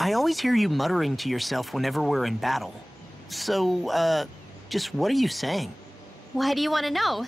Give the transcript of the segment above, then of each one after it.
I always hear you muttering to yourself whenever we're in battle. So, uh, just what are you saying? Why do you want to know?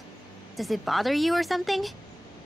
Does it bother you or something?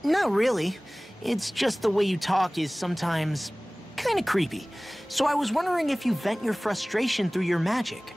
Not really. It's just the way you talk is sometimes kind of creepy. So I was wondering if you vent your frustration through your magic.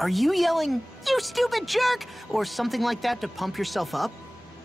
Are you yelling, you stupid jerk, or something like that to pump yourself up?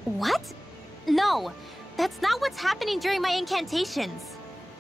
What? No, that's not what's happening during my incantations.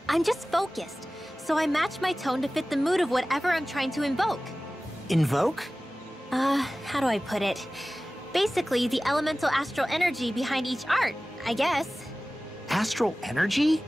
I'm just focused, so I match my tone to fit the mood of whatever I'm trying to invoke. Invoke? Uh, how do I put it? Basically, the elemental astral energy behind each art, I guess. Astral energy?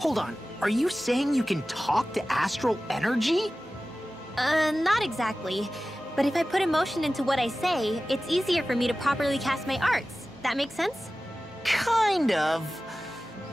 Hold on, are you saying you can talk to astral energy? Uh, not exactly. But if I put emotion into what I say, it's easier for me to properly cast my arts. That makes sense? Kind of.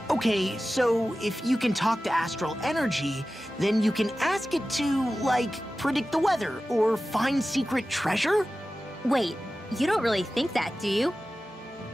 Okay, so if you can talk to astral energy, then you can ask it to, like, predict the weather or find secret treasure? Wait, you don't really think that, do you?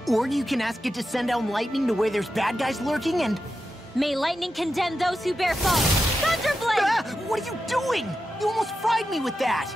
Or you can ask it to send down lightning to where there's bad guys lurking and... May lightning condemn those who bear false! Thunderblade! Ah, what are you doing? You almost fried me with that!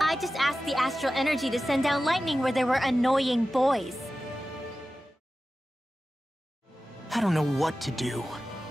I just asked the astral energy to send down lightning where there were annoying boys. I don't know what to do.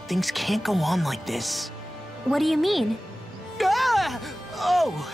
Things can't go on like this. What do you mean? Ah! Oh,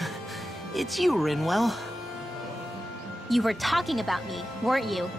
it's you, Rinwell. You were talking about me, weren't you?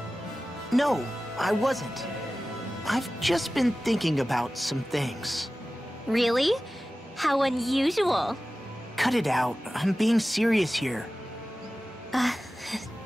No, I wasn't. I've just been thinking about some things. Really? How unusual. Cut it out. I'm being serious here. Uh,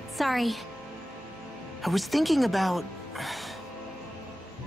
sorry. I was thinking about...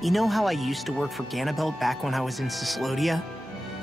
You know how I used to work for Ganabelt back when I was in Cyslodia?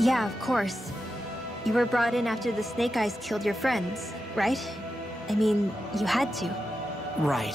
Yeah, of course. You were brought in after the Snake Eyes killed your friends, right? I mean, you had to. Right.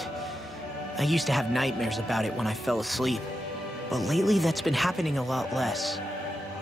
I used to have nightmares about it when I fell asleep. But lately that's been happening a lot less.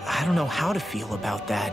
I don't know how to feel about that.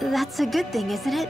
That's a good thing, isn't it?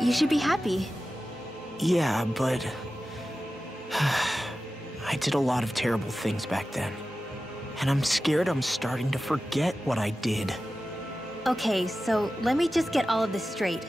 You should be happy. Yeah, but... I did a lot of terrible things back then. And I'm scared I'm starting to forget what I did. Okay, so let me just get all of this straight.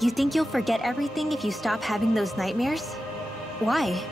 You think you'll forget everything if you stop having those nightmares? Why?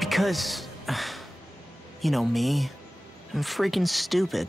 Because... You know me. I'm freaking stupid.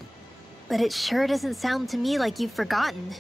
But it sure doesn't sound to me like you've forgotten.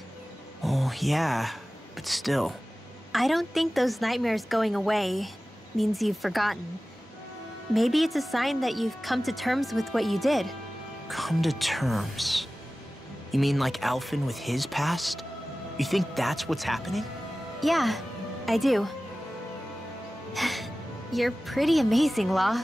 Oh, yeah. But still. I don't think those nightmares going away means you've forgotten. Maybe it's a sign that you've come to terms with what you did. Come to terms? You mean like Alphen with his past? You think that's what's happening? Yeah, I do. You're pretty amazing, Law.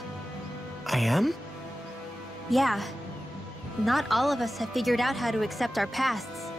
I am? Yeah. Not all of us have figured out how to accept our pasts.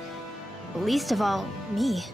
Least of all, me.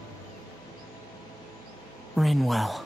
Rinwell.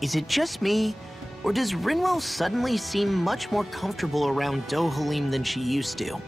Is it just me, or does Rinwell suddenly seem much more comfortable around Dohalim than she used to?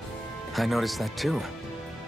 I noticed that too.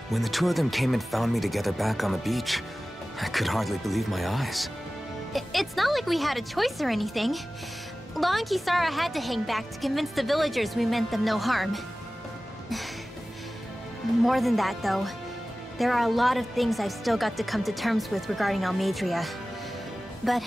When the two of them came and found me together back on the beach, I could hardly believe my eyes. It's not like we had a choice or anything. Law and Kisara had to hang back to convince the villagers we meant them no harm. More than that, though. There are a lot of things I've still got to come to terms with regarding Almadria. But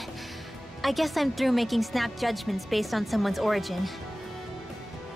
I guess I'm through making snap judgments based on someone's origin.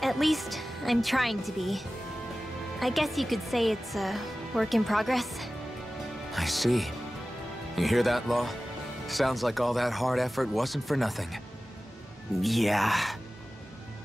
At least, I'm trying to be. I guess you could say it's a work in progress. I see. You hear that, Law? Sounds like all that hard effort wasn't for nothing. Yeah.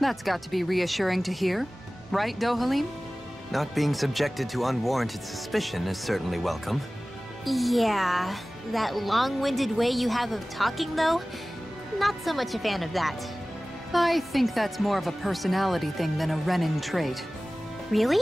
That's got to be reassuring to hear. Right, Dohalim? Not being subjected to unwarranted suspicion is certainly welcome. Yeah, that long-winded way you have of talking, though? Not so much a fan of that. I think that's more of a personality thing than a Renan trait. Really?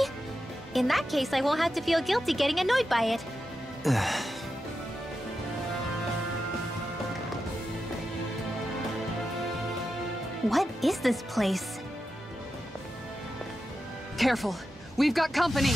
In that case, I won't have to feel guilty getting annoyed by it. what is this place? Careful. We've got company.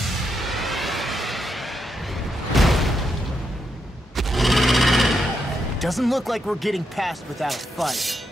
Doesn't look like we're getting past without a fight.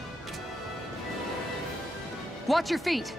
Watch your feet.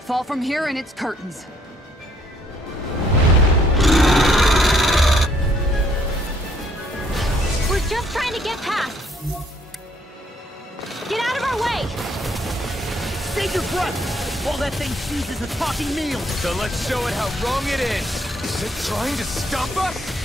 Fall from here and it's curtains. We're just trying to get past. Get out of our way! Save your breath! All that thing sees is a talking meal! So let's show it how wrong it is! Is it trying to stop us?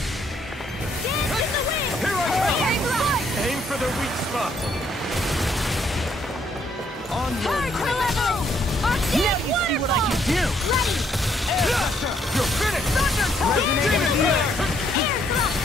Hurry, Aim for the weak spot! On your Hard level! Our Now dance you see what I can do! Ready! You're finished! Demon Flare! Air thrust!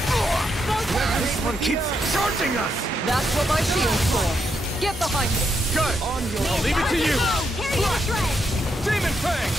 This one keeps charging us! That's what my shield's for. Get behind me. Good! I'll leave it to you! Carry the thread! Demon Fang!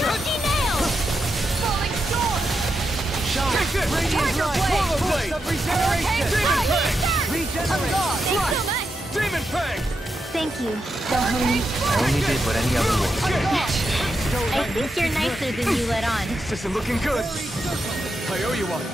Lucky nail! Falling storm! Take this! Tiger blade! Swallow Blade! Hurricane Demon! Fang! Regenerate! Thanks! Demon Fang! Thank you. I only did what any other would. I think you're nicer than you let on. This isn't looking good! I owe you one!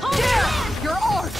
Hold Your arch!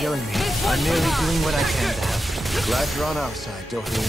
Be healing me. I'm merely doing what I can to help. Glad you're on our side, Dohun.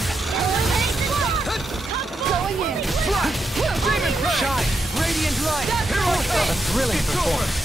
Going in! Demon Fang! Shine! Radiant light! A thrilling performance.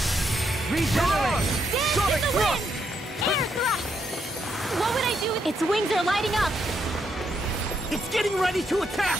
Regenerate! Dance in the wind! Air thrust! What would I do with its wings are lighting up? It's getting ready to attack!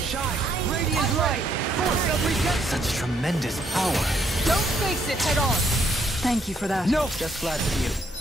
Shine! Radiant light! Force of regen- Such tremendous power. Don't face it head on. Thank you for that. No! Just glad to you.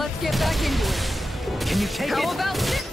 Let's get back into it. Can you take How it? about this?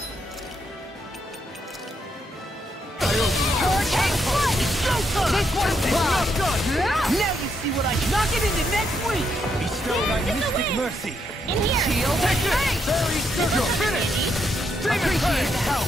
Hurricane strike! This one's Not done! Yeah. Now you see what I can- Knock it into next week! Bestow thy Dance in the mystic mercy! In here! Shield Take this! Hey! Very certain! You're finished! Demon Appreciate Fang! the help!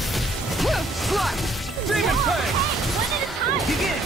Slash! Demon Whoa, Fang! hey, one at a time! Begin!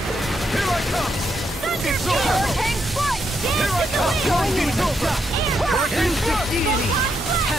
Here I come! Thunder It's over! Hurricane strike! Dance Here I come! wind! Going in! Air Hurricane thrust! Thrust! Deity!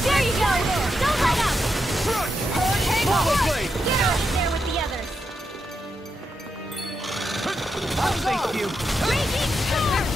There you go! Don't let up! Hurricane! Blade! Get out of there with the others! I'll face you! Raging storm!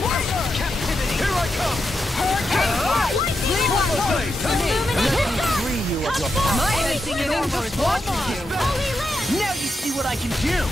Captivity! Here I come! Hurricane strike! Lightning Swallow bolt! Blade! Illuminated dark! Free you of your My on! instinct Anything is over just is watching watching you. Holy Land! Now you see what I can do!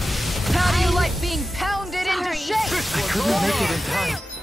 How do you like being pounded into shape? I couldn't make it in time.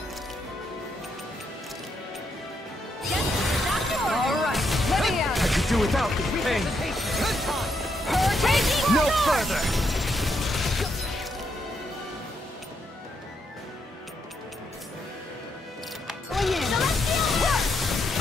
I could do without this pain. No further!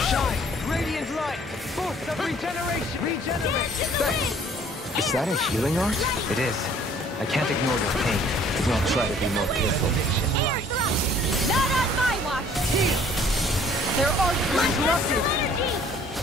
Shine! Radiant light! Force of regeneration! Regenerate! Dance in the wind! Is that a healing art? It is. I can't ignore your pain. I'll try to be more careful. Air thrust! Not on my watch! There are Celestial energy!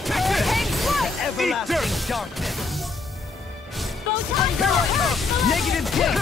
Everlasting darkness! Negative hit!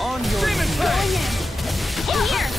On your Demon feet. Fang! In here!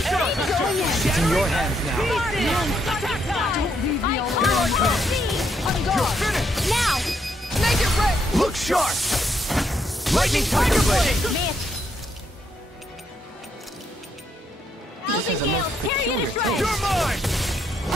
It's in your hands now. Don't leave me alone. Here I come! You're! Now! Make it red! Look sharp! Lightning Tiger Blade! Man! Thousand gales, carry it to! You're mine!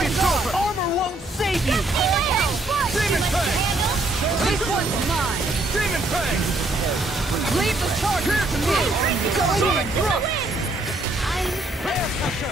It's over! Armor won't save you! Demon Fang! This one's mine! Demon Fang! Leave the charger to me! Sonic Thrust! I'm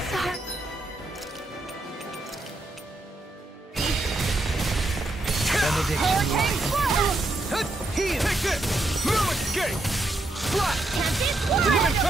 sorry. Hurricane strike! Heal! Take this! No escape! Slash! Can't this Demon work? Fang!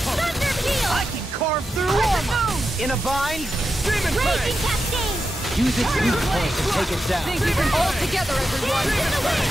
carve through armor! In a bind, Demon Raging cascade! use its weak point to take it down. Think you can all together, everyone! Dance in the wind!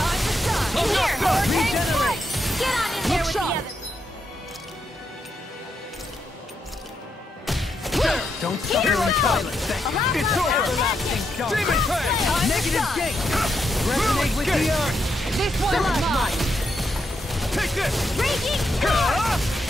In here! Regenerate. Get on in there with the others! Don't Hero in silence. It's over. everlasting dark. Demon Fang! Negative gate! Resonate with the earth! This one's mine! Take this! Raging!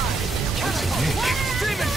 mine! Demon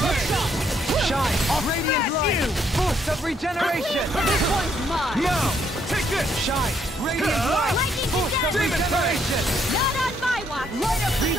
Radiant light! Force of regeneration! This one's mine! Now! Take this! Shine! Radiant light! Lightning of regeneration! Not on my watch! Light up the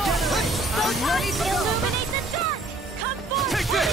I'm ready to go! Illuminate the dark! Come forth, Take this.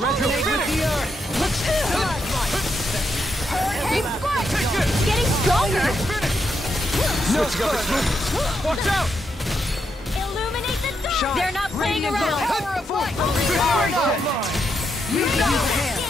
Resonate with the earth! Let's Hurricane strike! Take this! Getting stronger! No! Watch out! Illuminate the dark! Shine! They're not playing Radiant around! light! Power of light! Holy Regeneration! Use Use your hand!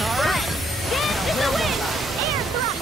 Alright! Dance in the wind! Air thrust!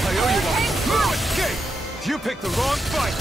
I owe you one! No escape! You picked the wrong fight!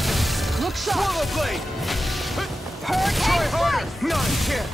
Look sharp! Swallow Blade! Try Hurricane harder! strike! Not a chance!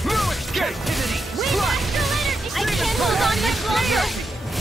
No escape! Wind astral energy! I can't hold on much longer!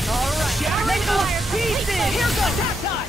Alright! Fire pieces! Here goes that time!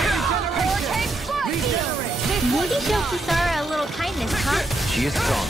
Maybe show Kisara a little kindness, huh? She is strong.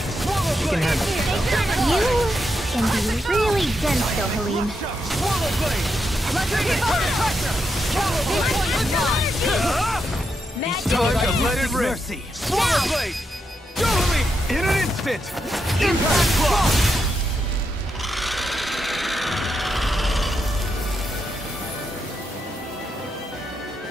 She can handle it. You can be really dense, though, Helene. Swallow Blade! Swallow Blade! Magic Time to let it rip! Mercy! Swallow Blade! Dohemy! In an instant! Impact Block!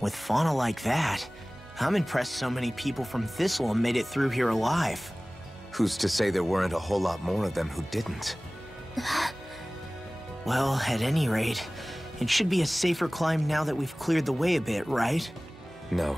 With fauna like that, I'm impressed so many people from Thistle made it through here alive. Who's to say there weren't a whole lot more of them who didn't? Well, at any rate, it should be a safer climb now that we've cleared the way a bit, right? No.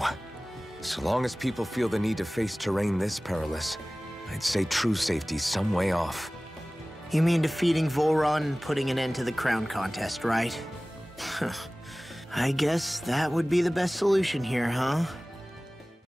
So long as people feel the need to face terrain this perilous, I'd say true safety's some way off. You mean defeating Vholran and putting an end to the crown contest, right? I guess that would be the best solution here, huh?